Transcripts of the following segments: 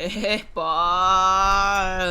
ฮ้บอย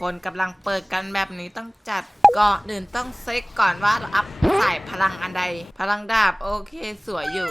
คนกำลังเปิดกันแบบนี้ต้องจัดก่อนอื่นต้องเซ็กก่อนว่าเราอัพใส่พลังอันใด พลังดาบ โอเคสวยอยู่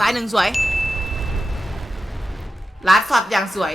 ตายหนึ่งสวยลัดสอดอย่างสวย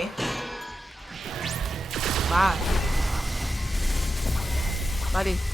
มามาดิ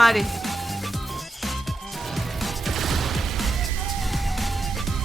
มาดิ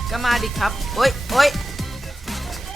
ก็มาดิครับโอ้ยโอ้ย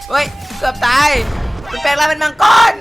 โอ้ย เกือบตายเป็นแปลงร่างเป็นมังกร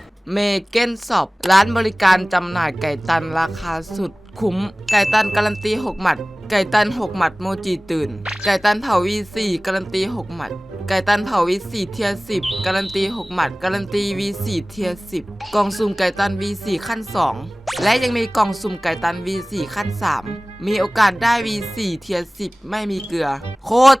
เมเกนสอบร้านบริการจำหน่ายไก่ตันราคาสุดคุ้ม ไก่ตันการันตี 6 หมัด ไก่ตัน 6 หมัดโมจิตื่น ไก่ตันเผาวี4การันตี 6 หมัด ไก่ตันเผาวี4เทียร์10การันตี 6 หมัด การันตี V4 เทียร์10กล่องสุ่มไก่ตัน V4 ขั้น 2 และยังมีกล่องสุ่มไก่ตัน V4 ขั้น 3 มีโอกาสได้ V4 เทียร์10ไม่มีเกลือ โคตร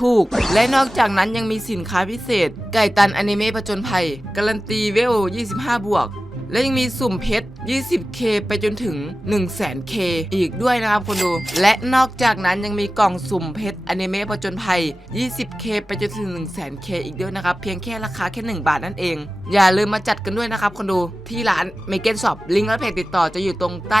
ถูก และนอกจากนั้นยังมีสินค้าพิเศษ ไก่ตันอนิเมะผจญภัย การันตีเวล 25 บวก และยังมีสุ่มเพชร 20k ไปจนถึง 100,000k อีกด้วยนะครับคนดู และนอกจากนั้นยังมีกล่องสุ่มเพชรอนิเมะผจญภัย 20k ไปจนถึง 100,000k อีกด้วยนะครับ เพียงแค่ราคาแค่ 1 บาทนั่นเอง อย่าลืมมาจัดกันด้วยนะครับคนดูที่ร้านเมเกนช็อปลิงก์และเพจติดต่อจะอยู่ตรงใต้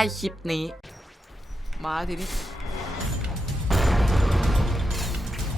คลิปนี้ มาทีนี้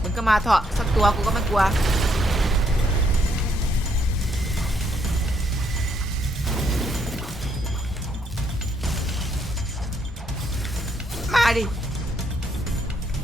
มึงก็มาเถอะสักตัวกูก็ไม่กลัว มาดิ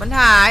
มันหาย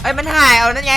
เอ้ย มันหายเอานั่นไง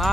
มา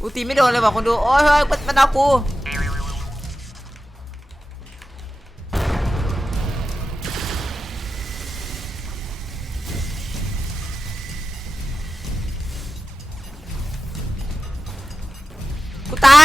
กูตีไม่โดนเลยบอกคนดู โอ้ยเฮ้ย มันเอากู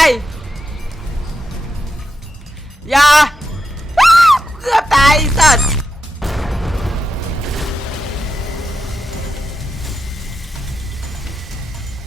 ายอย่ากูเกือบตายสัตว์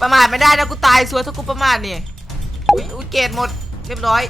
ประมาทไม่ได้นะกูตายสัวถ้ากูประมาทนี่อุ้ยอุ้ยเกตหมดเรียบร้อย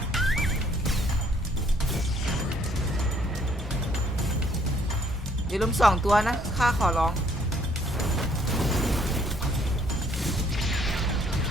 อย่าลืมสองตัวนะข้าขอร้อง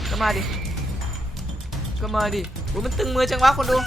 ก็มาดิ ก็มาดิอุ้ยมันตึงมือจังวะคนดู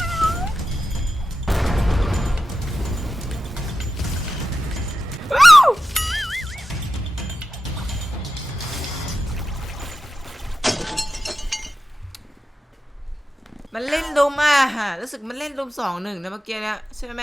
มันเล่นลุมอะฮะรู้สึกมันเล่นลุมสองหนึ่งนะเมื่อกี้เนี่ยใช่ไห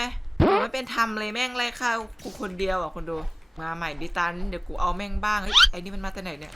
มมไม่เป็นทำเลยแม่งไล่ฆ่ากูคนเดียวอะคนดู มาใหม่ดิตานี้เดี๋ยวกูเอาแม่งบ้างไอ้นี่มันมาแต่ไหนเนี่ย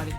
มาดิ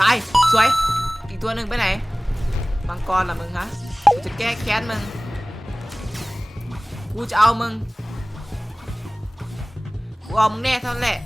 ตาย สวย อีกตัวหนึ่งไปไหน มังกรล่ะมึงฮะ กูจะแก้แค้นมึง กูจะเอามึง กูเอามึงแน่เท่านั้นแหละ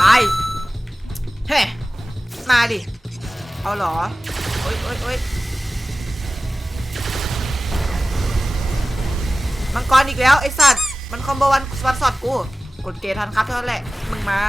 ตาย เฮ้ มาดิ เอาหรอ โอ๊ยโอ๊ยโอ๊ย มังกรอีกแล้วไอสัตว์ มันคอมโบวันวันสอดกู กดเกทันครับเท่านั้นแหละ มึงมา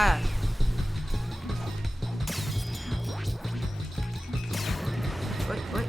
เฮ้ยเฮ้ย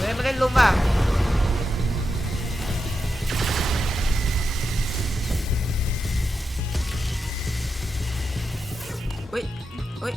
เฮ้ยมาเล่นลุมอะเฮ้ยเฮ้ย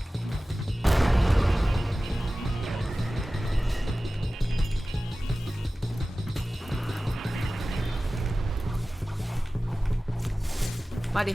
มาดิ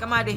ก็มาดิ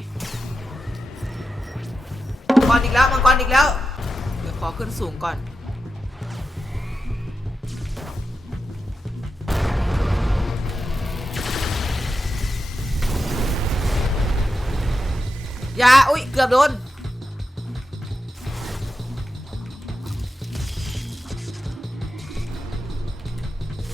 มังกรอีกแล้วมังกรอีกแล้ว เดี๋ยวขอขึ้นสูงก่อน อย่า อุ้ย เกือบโดน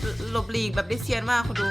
เหลบหลีกแบบได้เซียนมากคุณดู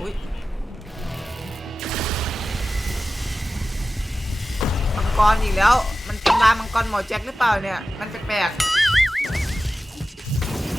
อุ้ยมังกรอีกแล้ว มันตำรามังกรหมอแจ็คหรือเปล่าเนี่ย มันแปลกๆ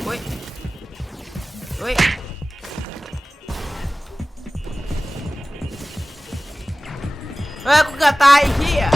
อุ้ยอุ้ย เฮ้ยกูเกือบตายไอ้เหี้ย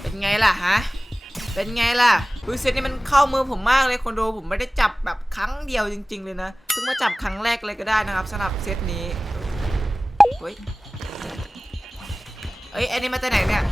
เป็นไงล่ะฮะ เป็นไงล่ะอุ้ยเซตนี้มันเข้ามือผมมากเลยคนดูผมไม่ได้จับแบบครั้งเดียวจริง ๆ เลยนะเพิ่งมาจับครั้งแรกเลยก็ได้นะครับสำหรับเซตนี้เฮ้ยเอ้ยอันนี้มาจากไหนเนี่ย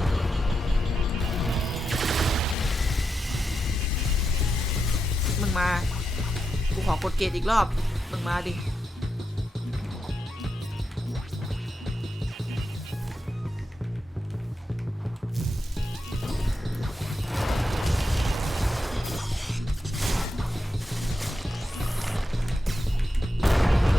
มึงมา กูขอกดเกตอีกรอบ มึงมาดิ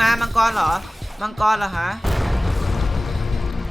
มามังกรเหรอ มังกรเหรอฮะ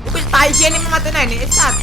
กูเป็นตายเชียนี่มันมาจากไหนเนี่ยไอ้สัตว์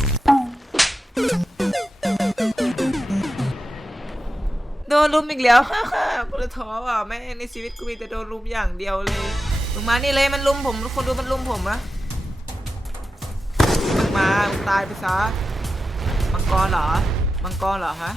โดนลุมอีกแล้วกูเลยท้อว่ะแม่ในชีวิตกูมีแต่โดนลุมอย่างเดียวเลยมึงมานี่เลยมันลุมผมคนดูมันลุมผมนะมึงมามึงตายไปซะมังกรเหรอ มังกรเหรอฮะ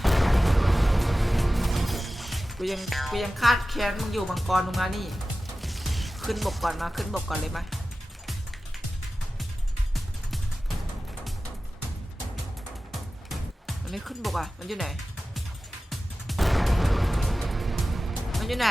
กูยังกูยังคาดแค้นมึงอยู่มังกรมึงมานี่ ขึ้นบกก่อนมาขึ้นบกก่อนเลยมามันไม่ขึ้นบกอะ มันอยู่ไหน มันอยู่ไหน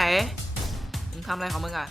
มึงทำอะไรของมึงอะ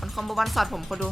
มันคอมโบวันสัตว์ผมคนดู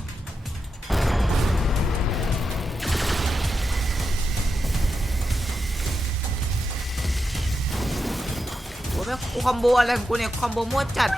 แม่คอมโบอะไรของกูเนี่ยคอมโบมั่วจัด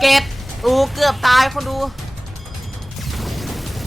เกตอูเกือบตายคนดู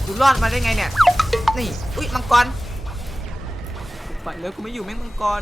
กูรอดมาได้ไงเนี่ยนี่อุ้ยมังกรไปเลยกูไม่อยู่แม่งมังกร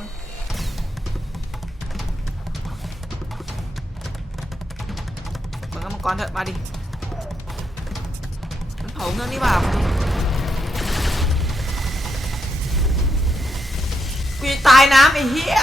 มึงเอามังกรเถอะมาดิมันเผาเงื่อนนี่หว่ากูจะตายน้ำไอ้เหี้ย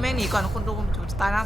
แม่งหนีก่อนคนดูผมจะตายน้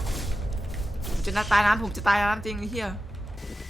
ำผมจะตายน้ำผมจะตายน้ำจริงเฮีย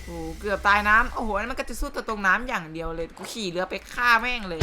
โอ้โหเกือบตายน้ำโอ้โหนั่นมันก็จะสู้ตัวตรงน้ำอย่างเดียวเลยกูขี่เรือไปฆ่าแม่งเลย